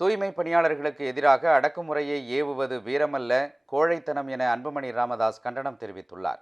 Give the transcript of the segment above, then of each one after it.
தூய்மை பணியாளர்களுக்கு எதிராக அடக்குமுறையை ஏவுவது வீரமல்ல கோழைத்தனம் என அன்புமணி ராமதாஸ் கண்டனம் தெரிவித்துள்ளார்.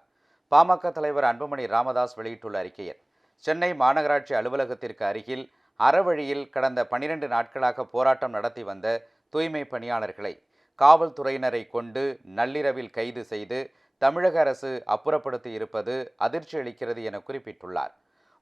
பாமக தலைவர் அன்புமணி ராமதாஸ் வெளியிட்டுள்ள அறிக்கையில் சென்னை மாநகராட்சி அலுவலகத்திற்கு அருகில் அறவழியில் கடந்த பனிரெண்டு நாட்களாக போராட்டம் நடத்தி வந்த தூய்மை பணியாளர்களை காவல்துறையினரை கொண்டு நள்ளிரவில் கைது செய்து தமிழக அரசு அப்புறப்படுத்தி இருப்பது அதிர்ச்சி அளிக்கிறது என குறிப்பிட்டுள்ளார்.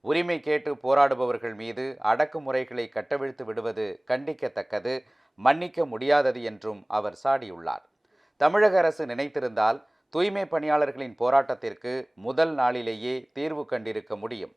உரிமை கேட்டு போராடுபவர்கள் மீது அடக்குமுறைகளை கட்டவிழ்த்து விடுவது கண்டிக்கத்தக்கது மன்னிக்க முடியாதது என்றும் அவர் சாடியுள்ளார். தமிழக அரசு நினைத்திருந்தால் தூய்மை பணியாளர்களின் போராட்டத்திற்கு முதல் நாளிலேயே தீர்வு கண்டிருக்க முடியும்.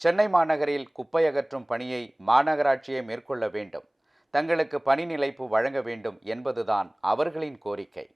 சென்னை மாநகரில் குப்பை அகற்றும் பணியை மாநகராட்சியே மேற்கொள்ள வேண்டும். தங்களுக்கு பணி நிலைப்பு வழங்க வேண்டும் என்பதுதான் அவர்களின் கோரிக்கை.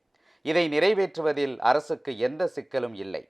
இதை நிறைவேற்றுவதில் அரசுக்கு எந்த சிக்கலும் இல்லை.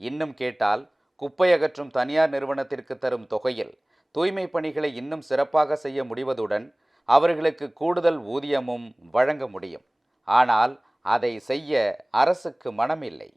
இன்னும் கேட்டால் குப்பை அகற்றும் தனியார் நிறுவனத்திற்கு தரும் தொகையில் தூய்மை பணிகளை இன்னும் சிறப்பாக செய்ய முடிவதுடன் அவர்களுக்கு கூடுதல் ஊதியமும் வழங்க முடியும். ஆனால் அதை செய்ய அரசுக்கு மனமில்லை.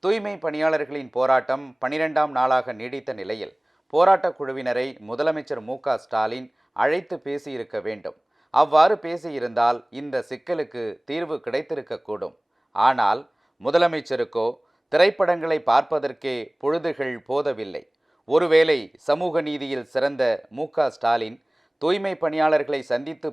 தூய்மை பணியாளர்களின் போராட்டம் பனிரெண்டாம் நாளாக நீடித்த நிலையில் போராட்டக் குழுவினரை முதலமைச்சர் மு ஸ்டாலின் அழைத்து பேசியிருக்க வேண்டும். அவ்வாறு பேசியிருந்தால் இந்த சிக்கலுக்கு தீர்வு கிடைத்திருக்கக்கூடும். ஆனால் முதலமைச்சருக்கோ திரைப்படங்களை பார்ப்பதற்கே பொழுதுகள் போதவில்லை. ஒருவேளை சமூக நீதியில் சிறந்த மு. ஸ்டாலின் தூய்மை பணியாளர்களை சந்தித்து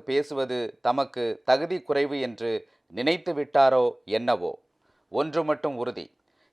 பேசுவது தமக்கு தகுதி குறைவு என்று நினைத்து விட்டாரோ என்னவோ? ஒன்று மட்டும் உறுதி.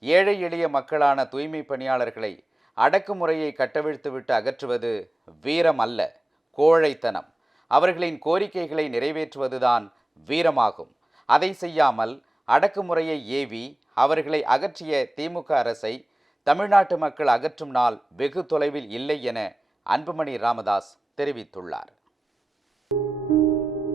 ஏழை எளிய மக்களான தூய்மை பணியாளர்களை அடக்குமுறையை கட்டவிழ்த்துவிட்டு அகற்றுவது வீரம் அல்ல கோழைத்தனம். அவர்களின் கோரிக்கைகளை நிறைவேற்றுவதுதான் வீரமாகும். அதை செய்யாமல் அடக்குமுறையை ஏவி அவர்களை அகற்றிய திமுக அரசை தமிழ்நாட்டு மக்கள் அகற்றும் நாள் வெகு தொலைவில் இல்லை என அன்புமணி ராமதாஸ் தெரிவித்துள்ளார்.